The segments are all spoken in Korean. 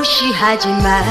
무시하지만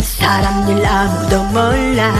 사람 일 아무도 몰라.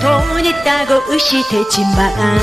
돈 있다고 의시되지만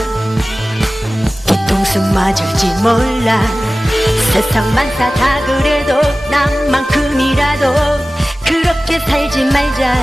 뒤통수 맞을지 몰라. 세상 많다 다 그래도 나만큼이라도 그렇게 살지 말자.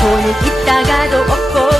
돈은 있다가도 없고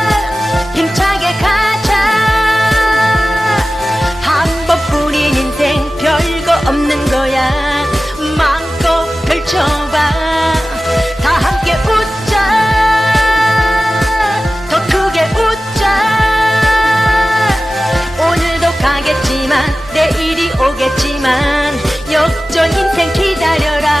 오겠지만 역전 인생 기다려라.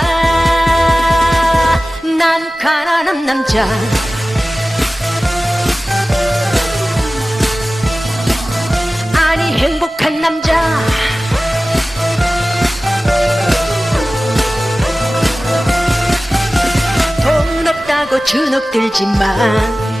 난 가난한 남자. 아니 행복한 남자. 돈 없다고 주눅 들지만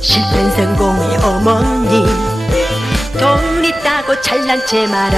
실패 성공의 어머니 돈 있다 고 잘난 체 마라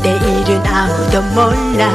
내일은 아무도 몰라.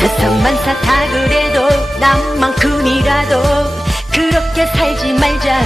세상 많다 다 그래도 나만큼이라도 그렇게 살지 말자.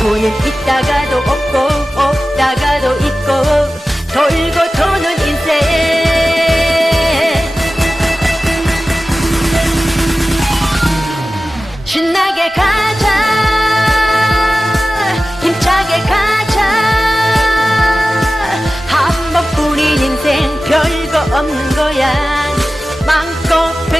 돈은 있다가도 없고 없다가도 있고 돌고 도는 인생. 신나게 가자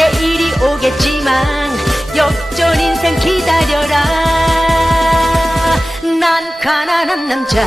내일이 오겠지만 역전 인생 기다려라. 난 가난한 남자